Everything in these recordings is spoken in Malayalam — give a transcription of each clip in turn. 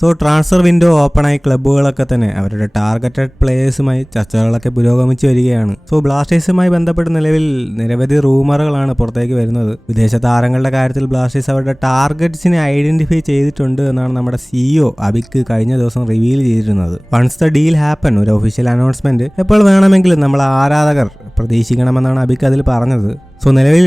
സോ ട്രാൻസ്ഫർ വിൻഡോ ഓപ്പണായി ക്ലബ്ബുകളൊക്കെ തന്നെ അവരുടെ ടാർഗറ്റഡ് പ്ലേയേഴ്സുമായി ചർച്ചകളൊക്കെ പുരോഗമിച്ചു വരികയാണ്. സോ ബ്ലാസ്റ്റേഴ്സുമായി ബന്ധപ്പെട്ട നിലവിൽ നിരവധി റൂമറുകളാണ് പുറത്തേക്ക് വരുന്നത്. വിദേശ താരങ്ങളുടെ കാര്യത്തിൽ ബ്ലാസ്റ്റേഴ്സ് അവരുടെ ടാർഗറ്റ്സിനെ ഐഡന്റിഫൈ ചെയ്തിട്ടുണ്ട് എന്നാണ് നമ്മുടെ സിഇഒ അബിക്ക് കഴിഞ്ഞ ദിവസം റിവീൽ ചെയ്തിരുന്നത്. വൺസ് ദ ഡീൽ ഹാപ്പൻ ഒരു ഒഫീഷ്യൽ അനൗൺസ്മെന്റ് എപ്പോൾ വേണമെങ്കിലും നമ്മൾ ആരാധകർ പ്രതീക്ഷിക്കണമെന്നാണ് അബിക്ക് അതിൽ പറഞ്ഞത്. സോ നിലവിൽ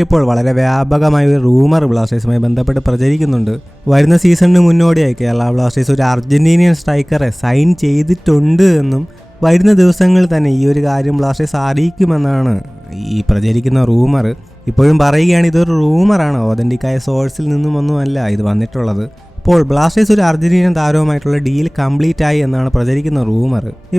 ഇപ്പോൾ വളരെ വ്യാപകമായ ഒരു റൂമർ ബ്ലാസ്റ്റേഴ്സുമായി ബന്ധപ്പെട്ട് പ്രചരിക്കുന്നുണ്ട്. വരുന്ന സീസണിന് മുന്നോടിയായി കേരള ബ്ലാസ്റ്റേഴ്സ് ഒരു അർജന്റീനിയൻ സ്ട്രൈക്കറെ സൈൻ ചെയ്തിട്ടുണ്ട് എന്നും വരുന്ന ദിവസങ്ങളിൽ തന്നെ ഈ ഒരു കാര്യം ബ്ലാസ്റ്റേഴ്സ് അറിയിക്കുമെന്നാണ് ഈ പ്രചരിക്കുന്ന റൂമർ. ഇപ്പോഴും പറയുകയാണ് ഇതൊരു റൂമറാണ്. ഓതന്റിക്കായ സോഴ്സിൽ നിന്നും ഒന്നുമല്ല ഇത് വന്നിട്ടുള്ളത്. ഇപ്പോൾ ബ്ലാസ്റ്റേഴ്സ് ഒരു അർജന്റീനൻ താരവുമായിട്ടുള്ള ഡീൽ കംപ്ലീറ്റ് ആയി എന്നാണ് പ്രചരിക്കുന്ന റൂമർ. ഈ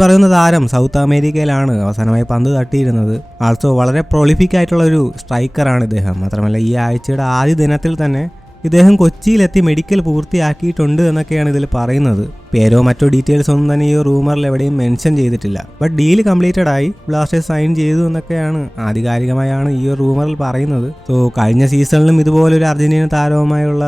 പറയുന്ന താരം സൗത്ത് അമേരിക്കയിലാണ് അവസാനമായി പന്ത് തട്ടിയിരുന്നത്. ആൾസോ വളരെ പ്രൊളിഫിക് ആയിട്ടുള്ള ഒരു സ്ട്രൈക്കറാണ് ഇദ്ദേഹം. മാത്രമല്ല ഈ ആഴ്ചയുടെ ആദ്യ ദിനത്തിൽ തന്നെ ഇദ്ദേഹം കൊച്ചിയിലെത്തി മെഡിക്കൽ പൂർത്തിയാക്കിയിട്ടുണ്ട് എന്നൊക്കെയാണ് ഇതിൽ പറയുന്നത്. പേരോ മറ്റോ ഡീറ്റെയിൽസ് ഒന്നും തന്നെ ഈ റൂമറിൽ എവിടെയും മെൻഷൻ ചെയ്തിട്ടില്ല. ബട്ട് ഡീൽ കംപ്ലീറ്റഡ് ആയി ബ്ലാസ്റ്റേഴ്സ് സൈൻ ചെയ്തു എന്നൊക്കെയാണ് ആധികാരികമായാണ് ഈ റൂമറിൽ പറയുന്നത്. സോ കഴിഞ്ഞ സീസണിലും ഇതുപോലൊരു അർജന്റീന താരവുമായുള്ള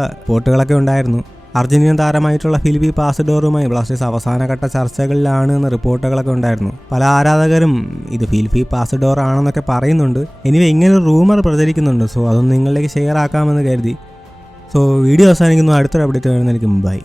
പോട്ടുകളൊക്കെ ഉണ്ടായിരുന്നു. അർജന്റീന താരമായിട്ടുള്ള ഫിലിപ്പി പാസഡോറുമായി ബ്ലാസ്റ്റേഴ്സ് അവസാനഘട്ട ചർച്ചകളിലാണ് എന്ന റിപ്പോർട്ടുകളൊക്കെ ഉണ്ടായിരുന്നു. പല ആരാധകരും ഇത് ഫിലിപ്പി പാസഡോർ ആണെന്നൊക്കെ പറയുന്നുണ്ട്. എനിവേ ഇങ്ങനെ റൂമർ പ്രചരിക്കുന്നുണ്ട്. സോ അതൊന്നും നിങ്ങളിലേക്ക് ഷെയർ ആക്കാമെന്ന് കരുതി. സോ വീഡിയോ അവസാനിക്കുന്നു. അടുത്തൊരു അപ്ഡേറ്റ് വരുന്നതായിരിക്കും. ബൈ